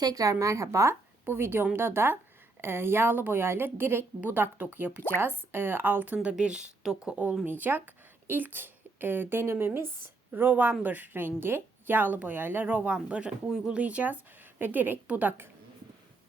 Tekrar merhaba. Bu videomda da e, yağlı boyayla direkt budak doku yapacağız. E, altında bir doku olmayacak. İlk e, denememiz Rovamber rengi. Yağlı boyayla Rovamber uygulayacağız. Ve direkt budak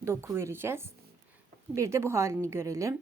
doku vereceğiz. Bir de bu halini görelim.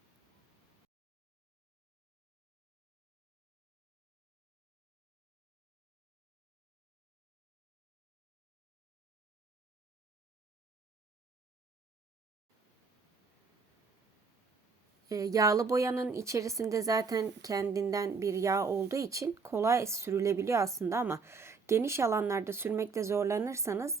Yağlı boyanın içerisinde zaten kendinden bir yağ olduğu için kolay sürülebiliyor aslında ama geniş alanlarda sürmekte zorlanırsanız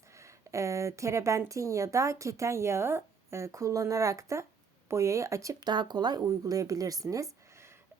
e, terebentin ya da keten yağı e, kullanarak da boyayı açıp daha kolay uygulayabilirsiniz.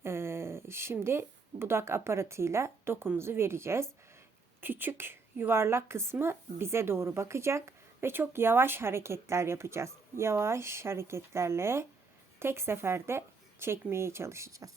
E, şimdi budak aparatıyla dokumuzu vereceğiz. Küçük yuvarlak kısmı bize doğru bakacak ve çok yavaş hareketler yapacağız. Yavaş hareketlerle tek seferde çekmeye çalışacağız.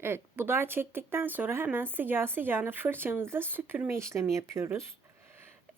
Evet, budağı çektikten sonra hemen sıcağı sıcağına fırçamızla süpürme işlemi yapıyoruz.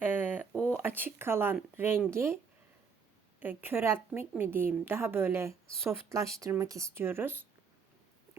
Ee, o açık kalan rengi e, köreltmek mi diyeyim, daha böyle softlaştırmak istiyoruz.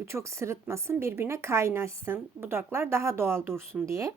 Çok sırıtmasın, birbirine kaynaşsın. Budaklar daha doğal dursun diye.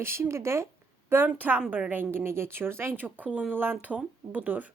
Ve şimdi de Burnt Umber rengine geçiyoruz. En çok kullanılan ton budur.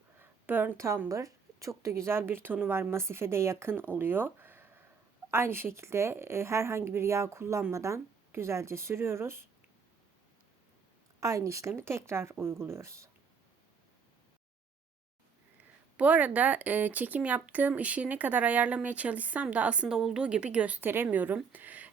Burnt Umber. Çok da güzel bir tonu var. Masife de yakın oluyor. Aynı şekilde e, herhangi bir yağ kullanmadan güzelce sürüyoruz. Aynı işlemi tekrar uyguluyoruz. Bu arada e, çekim yaptığım ışığı ne kadar ayarlamaya çalışsam da aslında olduğu gibi gösteremiyorum.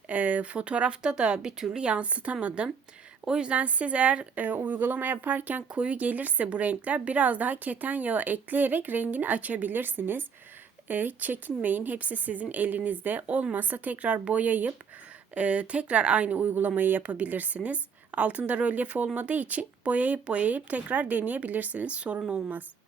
E, fotoğrafta da bir türlü yansıtamadım. O yüzden siz eğer e, uygulama yaparken koyu gelirse bu renkler biraz daha keten yağı ekleyerek rengini açabilirsiniz. E, çekinmeyin. Hepsi sizin elinizde. Olmazsa tekrar boyayıp e, tekrar aynı uygulamayı yapabilirsiniz. Altında rölyef olmadığı için boyayıp boyayıp tekrar deneyebilirsiniz. Sorun olmaz.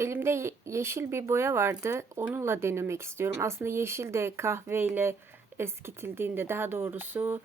Elimde yeşil bir boya vardı. Onunla denemek istiyorum. Aslında yeşil de kahveyle eskitildiğinde daha doğrusu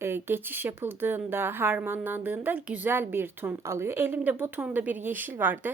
e, geçiş yapıldığında, harmanlandığında güzel bir ton alıyor. Elimde bu tonda bir yeşil vardı.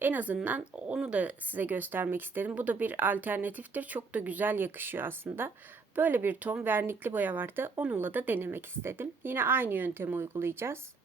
En azından onu da size göstermek istedim. Bu da bir alternatiftir. Çok da güzel yakışıyor aslında. Böyle bir ton vernikli boya vardı. Onunla da denemek istedim. Yine aynı yöntemi uygulayacağız.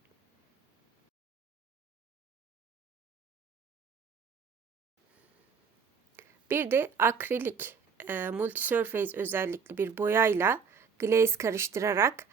Bir de akrilik e, multi-surface özellikli bir boyayla glaze karıştırarak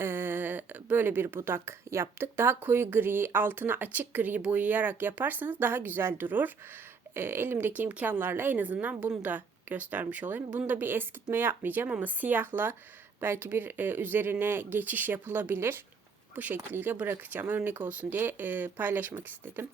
e, böyle bir budak yaptık. Daha koyu gri, altına açık gri boyayarak yaparsanız daha güzel durur. E, elimdeki imkanlarla en azından bunu da göstermiş olayım. Bunda bir eskitme yapmayacağım ama siyahla belki bir e, üzerine geçiş yapılabilir. Bu şekliyle bırakacağım. Örnek olsun diye e, paylaşmak istedim.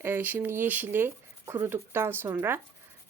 E, şimdi yeşili kuruduktan sonra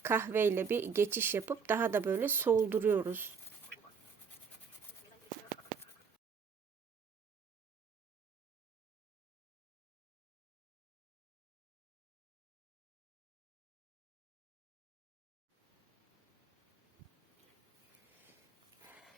kahveyle bir geçiş yapıp daha da böyle solduruyoruz.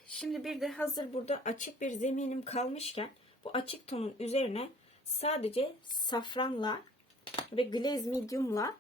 Şimdi bir de hazır burada açık bir zeminim kalmışken bu açık tonun üzerine sadece safranla ve glaze medium'la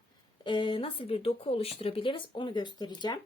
e, nasıl bir doku oluşturabiliriz onu göstereceğim.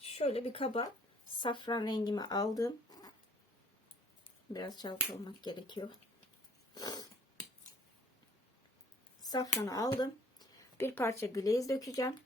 Şöyle bir kaba safran rengimi aldım. Biraz çalkalamak gerekiyor. Safranı aldım. Bir parça glaze dökeceğim.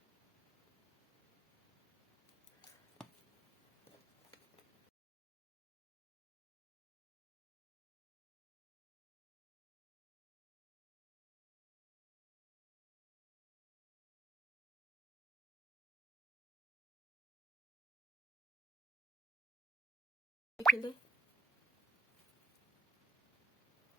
Şekilde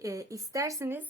e, isterseniz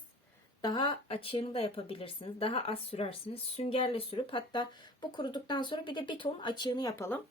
daha açığını da yapabilirsiniz. Daha az sürersiniz. Süngerle sürüp hatta bu kuruduktan sonra bir de bir ton açığını yapalım.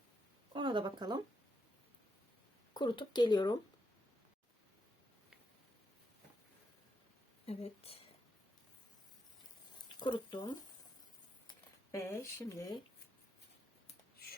Ona da bakalım. kurutup geliyorum. Evet. Kuruttum. Ve şimdi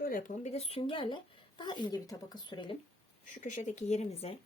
şöyle yapalım. Bir de süngerle daha ince bir tabaka sürelim. Şu köşedeki yerimize.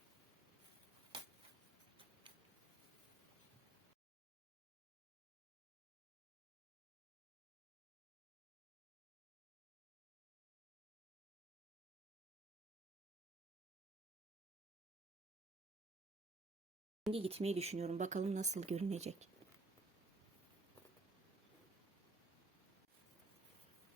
Gitmeyi düşünüyorum. Bakalım nasıl görünecek.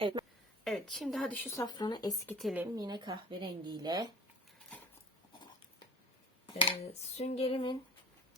Evet. Evet, şimdi hadi şu safranı eskitelim. Yine kahverengiyle. Ee, süngerimin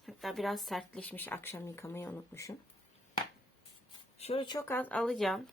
hatta biraz sertleşmiş. Akşam yıkamayı unutmuşum. Şöyle çok az alacağım.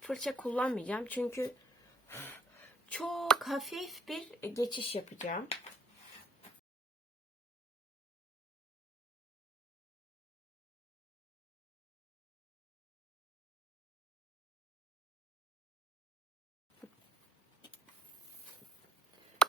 Fırça kullanmayacağım. Çünkü çok hafif bir geçiş yapacağım.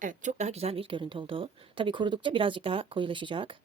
Evet çok daha güzel bir görüntü oldu. Tabii kurudukça birazcık daha koyulaşacak.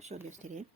Şöyle göstereyim.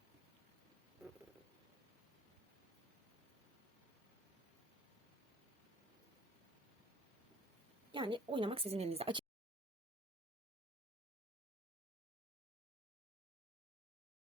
Yani oynamak sizin elinizde.